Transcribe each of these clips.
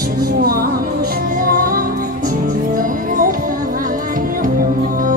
双双久徘徊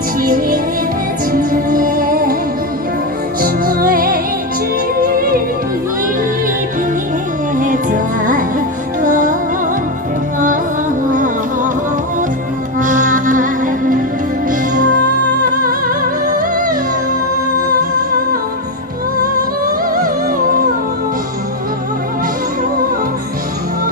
千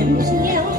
全部是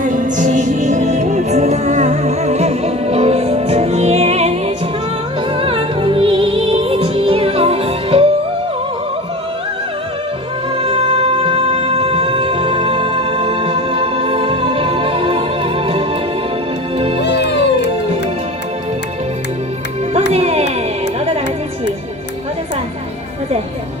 对。